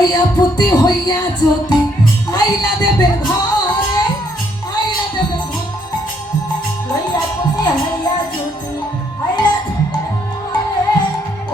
লইয়া পুতি হইয়া যদি আইলা দেবে ঘরে, আইলা দেবে লইয়া পুতি হইয়া যদি হইয়া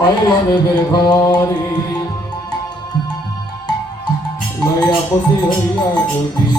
আইলা দেবের ঘরে। লয়া পতি হইয়া যদি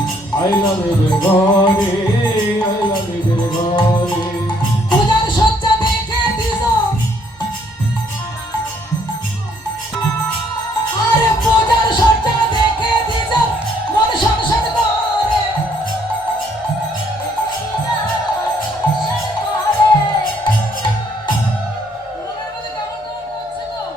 আইলা দেবের ঘরে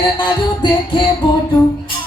ক্ষীরের নাজু দেখে বটু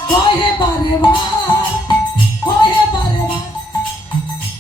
কয়ে বারে বার কয়ে বারে বার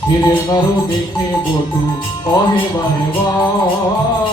ফিরে কারও দেখে বটু কহে বারে বার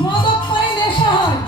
মদক পানি নেশা হয়।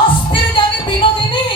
অস্থির জানি বিনোদিনী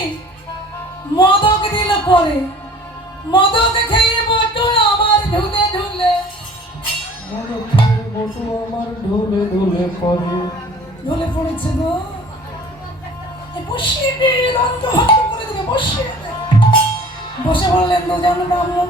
মদক দিল পরে। মদক খেয়ে ঢুলে ঢুলে পড়ে। ঝুলে পড়েছে গো। বসিয়ে দে রন্ধ্র ভঙ্গ করে দেবে বসিয়ে দে। বসে বললেন দুজন ব্রাহ্মণ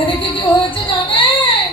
এদিকে কি হয়েছে জানেন?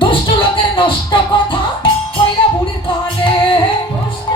দুষ্ট লোকের নষ্ট কথা কইরা বুড়ির কানে। দুষ্ট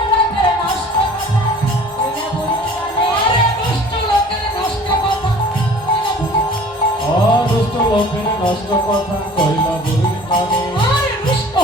লোকের নষ্ট কথা হইয়া বুড়ির কানে।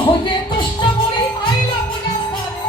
দুষ্ট দুষ্ট দুষ্ট আইলা স্থানে।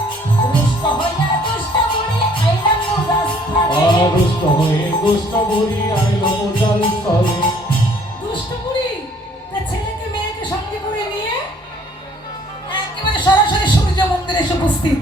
দুষ্ট হইয়া দুষ্ট বুড়ি আইলা পূজা স্থানে। দুষ্ট বুড়ি আইল পূজার স্থলে। দুষ্ট বুড়ি তার ছেলেকে মেয়েকে সঙ্গে করে নিয়ে একেবারে সরাসরি সূর্য মন্দিরে এসে উপস্থিত।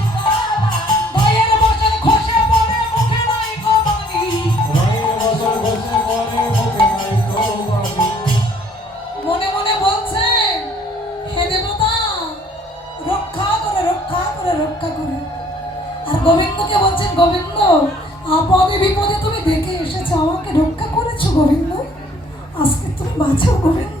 গোবিন্দ,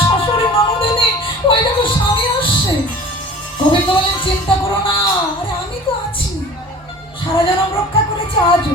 শাশুড়ি ননদিনী ওই দেখো স্বামী আসছে। গোবিন্দ বলেন চিন্তা করো না, আরে আমি তো আছি। সারা জনম রক্ষা করেছি আজও।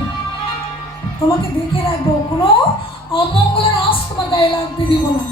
তোমাকে দেখে রাখব, কোনো অমঙ্গলের আশ তোমার গায়ে লাগতে দিব না।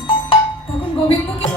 তখন গোবিন্দকে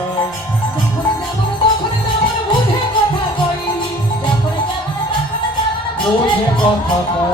কথা কথা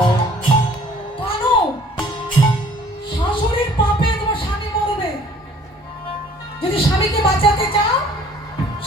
স্বামীকে বাঁচাতে চাও,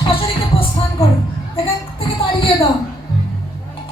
শাশুড়িকে প্রস্থান করো। এখান থেকে তাড়িয়ে দাও।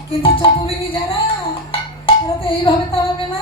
কিন্তু চতুরিনী যারা, তারা তো এইভাবে তাড়াবে না।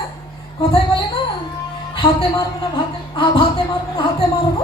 কথাই বলে না, হাতে মারবো না, ভাতে ভাতে মারবো না, হাতে মারবো।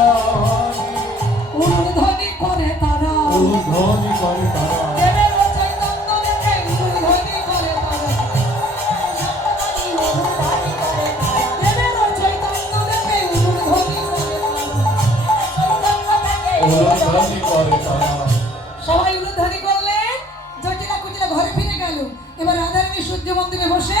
সবাই উলুধ্বনি করলেন, জটিলা কুটিলা ঘরে ফিরে গেল। এবার রাধারানী সূর্য মন্দিরে বসে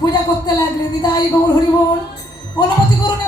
পূজা করতে লাগলেন। দিদাই গৌর হরিবল। অনুমতি করুন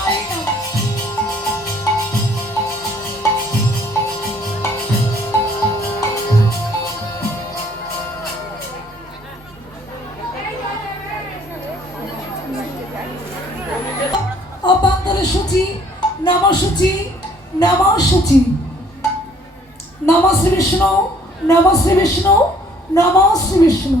নম শ্রী বিষ্ণু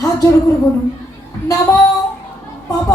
হাত জোর করে বলুন, নম, পাপ,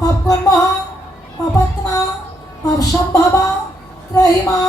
পাপকর্ম, পাপাত্মা পাপ সম্ভাবা ত্রহিমা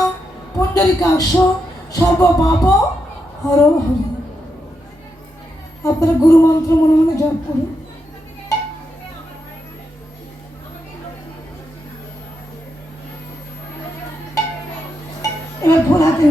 সর্ব পাপ হর হরি আপনারা গুরু মন্ত্র মনে মনে জপ করুন। এবার ভোলাতে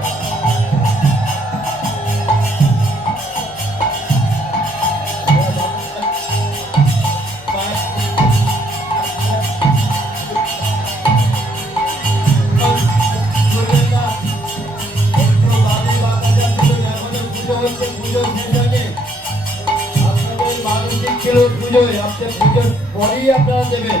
দিয়ে আপনারা দেবেন।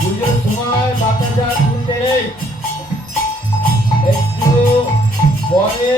পুজোর সময় বাতাসা শুনতে নেই। একটু পরে